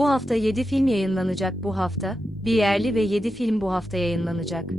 Bu hafta 7 film yayınlanacak bu hafta, bir yerli ve 7 film bu hafta yayınlanacak.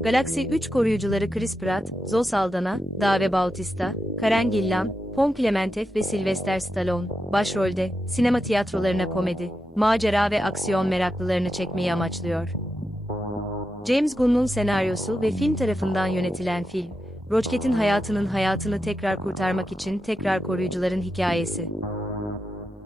Galaxy 3 koruyucuları Chris Pratt, Zoe Saldana, Dave Bautista, Karen Gillan, Pom Klementev ve Sylvester Stallone, başrolde, sinema tiyatrolarına komedi, macera ve aksiyon meraklılarını çekmeyi amaçlıyor. James Gunn'un senaryosu ve film tarafından yönetilen film, Rocket'in hayatının hayatını tekrar kurtarmak için tekrar koruyucuların hikayesi.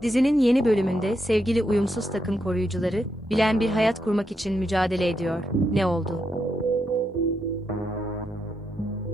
Dizinin yeni bölümünde sevgili uyumsuz takım koruyucuları, bilen bir hayat kurmak için mücadele ediyor. Ne oldu?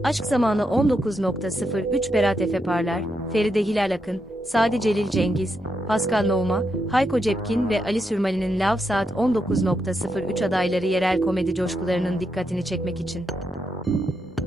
Aşk Zamanı 19.03 Berat Efe Parlar, Feride Hilal Akın, Sadi Celil Cengiz, Pascal Nouma, Hayko Cepkin ve Ali Sürmeli'nin Lav Saat 19.03 adayları yerel komedi coşkularının dikkatini çekmek için.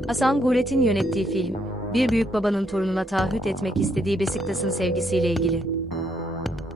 Hasan Guret'in yönettiği film, bir büyük babanın torununa taahhüt etmek istediği Besiktas'ın sevgisiyle ilgili.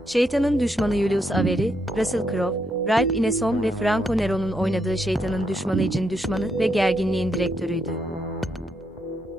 Şeytanın düşmanı Julius Averi, Russell Crowe, Ralph Ineson ve Franco Nero'nun oynadığı Şeytanın Düşmanı için düşmanı ve gerginliğin direktörüydü.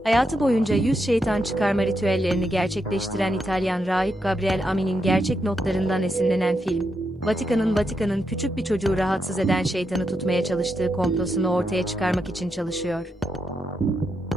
Hayatı boyunca yüz şeytan çıkarma ritüellerini gerçekleştiren İtalyan rahip Gabriel Amin'in gerçek notlarından esinlenen film, Vatikan'ın Vatikan'ın küçük bir çocuğu rahatsız eden şeytanı tutmaya çalıştığı komplosunu ortaya çıkarmak için çalışıyor.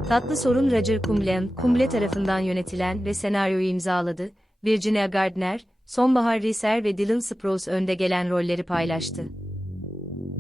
Tatlı Sorun Roger Kumble, Kumble tarafından yönetilen ve senaryoyu imzaladı, Virginia Gardner, Sonbahar Riser ve Dylan Sprouse önde gelen rolleri paylaştı.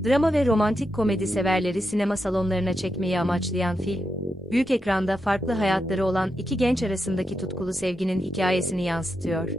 Drama ve romantik komedi severleri sinema salonlarına çekmeyi amaçlayan film, büyük ekranda farklı hayatları olan iki genç arasındaki tutkulu sevginin hikayesini yansıtıyor.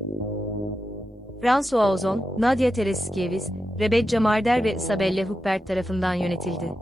François Ozon, Nadia Tereskiewicz, Rebecca Marder ve Isabelle Huppert tarafından yönetildi.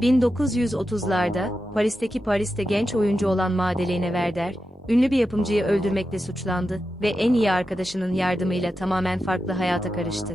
1930'larda, Paris'teki Paris'te genç oyuncu olan Madeleine Werder, ünlü bir yapımcıyı öldürmekle suçlandı ve en iyi arkadaşının yardımıyla tamamen farklı hayata karıştı.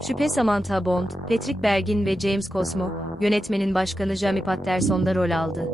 Şüphe Samantha Bond, Patrick Bergin ve James Cosmo, yönetmenin başkanı Jamie Patterson'da rol aldı.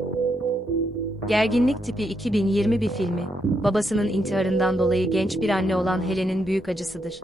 Gerginlik tipi 2020 bir filmi, babasının intiharından dolayı genç bir anne olan Helen'in büyük acısıdır.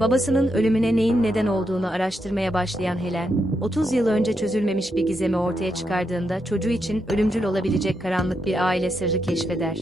Babasının ölümüne neyin neden olduğunu araştırmaya başlayan Helen, 30 yıl önce çözülmemiş bir gizemi ortaya çıkardığında çocuğu için ölümcül olabilecek karanlık bir aile sırrı keşfeder.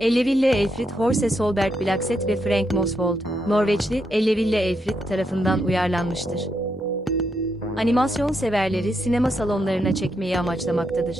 Elleville Elfrid Horse Solberg Blackset ve Frank Mosvold, Norveçli Elleville Elfrid tarafından uyarlanmıştır. Animasyon severleri sinema salonlarına çekmeyi amaçlamaktadır.